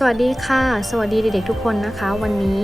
สวัสดีค่ะ สวัสดีเด็กๆทุกคนนะคะ วันนี้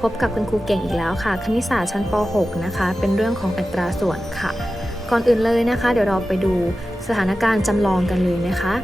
พบกับคุณครูเก่งอีกแล้วค่ะ คณิตศาสตร์ชั้นป .6 นะคะ เป็นเรื่องของอัตราส่วนค่ะ ก่อนอื่นเลยนะคะ เดี๋ยวเราไปดูสถานการณ์จำลองกันเลยนะคะ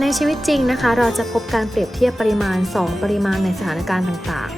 ในชีวิตจริงนะคะ เราจะพบการเปรียบเทียบปริมาณ 2 ปริมาณในสถานการณ์ต่าง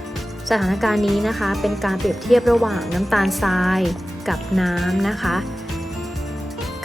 ๆ สถานการณ์นี้นะคะ เป็นการเปรียบเทียบระหว่างน้ำตาลทรายกับน้ำนะคะ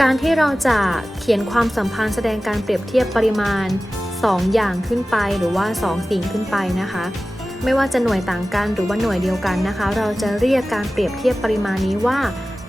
การที่เราจะเขียนความสัมพันธ์แสดงการเปรียบเทียบปริมาณ 2 อย่างขึ้นไปหรือว่า 2 สิ่งขึ้นไปนะคะ ไม่ว่าจะหน่วยต่างกันหรือว่าหน่วยเดียวกันนะคะ เราจะเรียกการเปรียบเทียบปริมาณนี้ว่า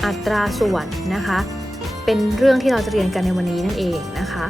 อัตราส่วนนะคะ เป็นเรื่องที่เราจะเรียนกันในวันนี้นั่นเองนะคะ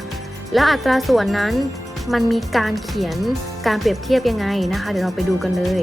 แล้วอัตราส่วนนั้นมันมีการเขียนการเปรียบเทียบยังไงนะคะ เดี๋ยวเราไปดูกันเลย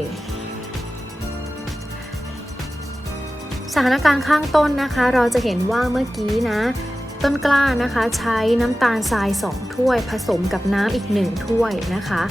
สถานการณ์ข้างต้นนะคะ เราจะเห็นว่าเมื่อกี้นะ ต้นกล้านะคะใช้น้ำตาลทราย 2 ถ้วยผสมกับน้ำอีก 1 ถ้วยนะคะ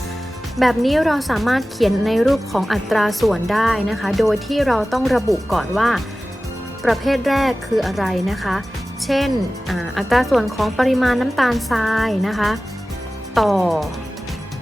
แบบนี้เราสามารถเขียนในรูปของอัตราส่วนได้นะคะ โดยที่เราต้องระบุก่อนว่า ประเภทแรกคืออะไรนะคะ เช่นอัตราส่วนของปริมาณน้ำตาลทรายนะคะ ต่อ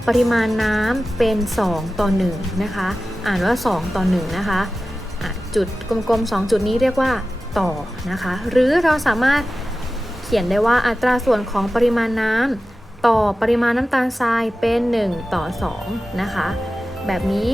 ปริมาณน้ำเป็น 2 ต่อ1นะคะ อ่านว่า 2 ต่อ1นะคะะจุดกลมๆ 2 จุดนี้เรียกว่าต่อนะคะ หรือเราสามารถ เขียนได้ว่าอัตราส่วนของปริมาณน้ำต่อปริมาณน้ำตาลทรายเป็น 1 ต่อ 2 นะคะ แบบนี้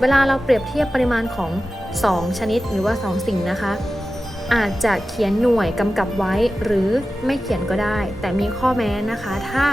เวลาเราเปรียบเทียบปริมาณของ 2 ชนิดหรือว่า 2 สิ่งนะคะ อาจจะเขียนหน่วยกำกับไว้หรือไม่เขียนก็ได้ แต่มีข้อแม้นะคะ ถ้า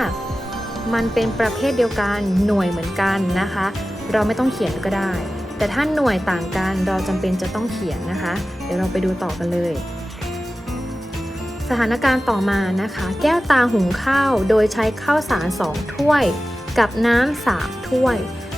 มันเป็นประเภทเดียวกันหน่วยเหมือนกันนะคะ เราไม่ต้องเขียนก็ได้ แต่ถ้าหน่วยต่างกันเราจำเป็นจะต้องเขียนนะคะ เดี๋ยวเราไปดูต่อกันเลย สถานการณ์ต่อมานะคะ แก้วตาหุงข้าวโดยใช้ข้าวสาร 2 ถ้วย กับน้ำ3ถ้วย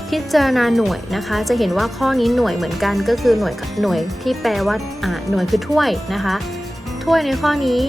พิจารณาหน่วยนะคะ จะเห็นว่าข้อนี้หน่วยเหมือนกันก็คือหน่วยหน่วยที่แปลว่าอ่าหน่วยคือถ้วยนะคะ ถ้วยในข้อนี้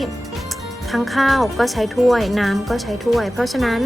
ทั้งข้าวก็ใช้ถ้วย น้ำก็ใช้ถ้วย เพราะฉะนั้น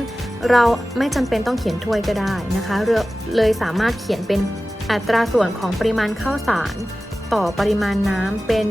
เราไม่จำเป็นต้องเขียนถ้วยก็ได้นะคะเเลยสามารถเขียนเป็นอัตราส่วนของปริมาณข้าวสาร ต่อปริมาณน้ำเป็น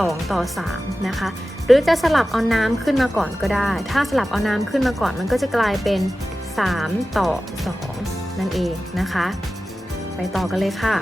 2 ต่อ 3 นะคะ หรือจะสลับเอาน้ำขึ้นมาก่อนก็ได้ ถ้าสลับเอาน้ำขึ้นมาก่อนมันก็จะกลายเป็น 3 ต่อ 2 นั่นเองนะคะ ไปต่อกันเลยค่ะ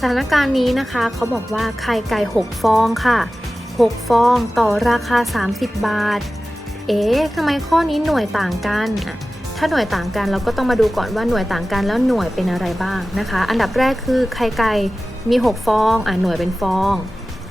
สถานการณ์นี้นะคะเขาบอกว่าไข่ไก่ 6 ฟองค่ะ 6 ฟองต่อราคา 30 บาท เอ๊ะทำไมข้อนี้หน่วยต่างกันอะ ถ้าหน่วยต่างกันเราก็ต้องมาดูก่อนว่าหน่วยต่างกันแล้วหน่วยเป็นอะไรบ้างนะคะ อันดับแรกคือไข่ไก่มี 6 ฟองอะหน่วยเป็นฟอง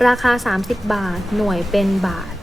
ราคา 30 บาท หน่วยเป็นบาท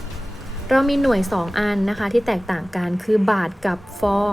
เรามีหน่วย 2 อันนะคะที่แตกต่างกันคือบาทกับฟอง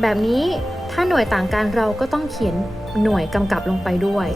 แบบนี้ถ้าหน่วยต่างกันเราก็ต้องเขียนหน่วยกำกับลงไปด้วย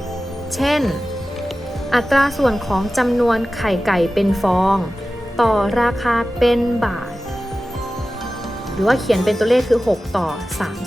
เช่น อัตราส่วนของจำนวนไข่ไก่เป็นฟอง ต่อราคาเป็นบาท หรือว่าเขียนเป็นตัวเลขคือ 6 ต่อ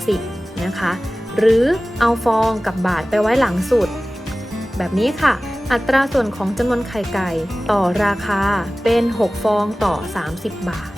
30 นะคะ หรือเอาฟองกับบาทไปไว้หลังสุด แบบนี้ค่ะ อัตราส่วนของจำนวนไข่ไก่ต่อราคาเป็น 6 ฟองต่อ 30 บาท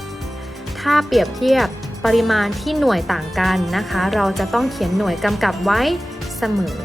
ถ้าเปรียบเทียบปริมาณที่หน่วยต่างกันนะคะ เราจะต้องเขียนหน่วยกำกับไว้เสมอ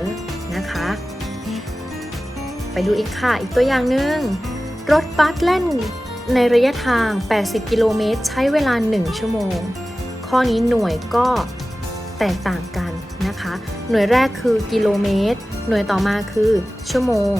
นะคะ ไปดูอีกค่ะ อีกตัวอย่างหนึ่งรถบัสแล่นในระยะทาง 80 กิโลเมตร ใช้เวลา 1 ชั่วโมง ข้อนี้หน่วยก็แตกต่างกันนะคะ หน่วยแรกคือกิโลเมตร หน่วยต่อมาคือชั่วโมง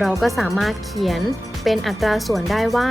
เราก็สามารถเขียนเป็นอัตราส่วนได้ว่า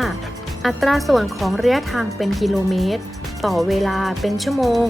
อัตราส่วนของระยะทางเป็นกิโลเมตร ต่อเวลาเป็นชั่วโมง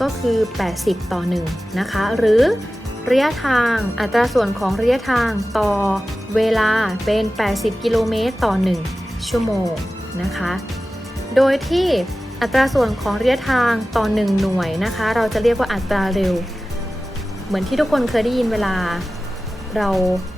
ก็คือ 80 ต่อ 1 นะคะ หรือระยะทางอัตราส่วนของระยะทางต่อเวลาเป็น 80 กิโลเมตรต่อ 1 ชั่วโมงนะคะ โดยที่ อัตราส่วนของระยะทางต่อ 1 หน่วยนะคะ เราจะเรียกว่าอัตราเร็ว เหมือนที่ทุกคนเคยได้ยินเวลาเรา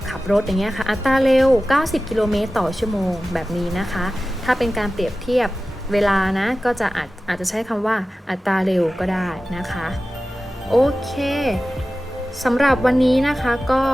ขับรถอย่างเงี้ยค่ะ อัตราเร็ว 90 กิโลเมตรต่อชั่วโมงแบบนี้นะคะ ถ้าเป็นการเปรียบเทียบเวลานะ ก็จะอาจอาจจะใช้คำว่าอัตราเร็วก็ได้นะคะ โอเคสำหรับวันนี้นะคะก็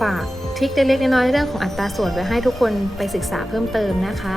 ฝากทริคเล็กๆน้อยๆเรื่องของอัตราส่วนไว้ให้ทุกคนไปศึกษาเพิ่มเติมนะคะ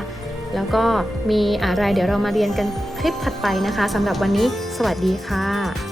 แล้วก็มีอะไรเดี๋ยวเรามาเรียนกันคลิปถัดไปนะคะสำหรับวันนี้ สวัสดีค่ะ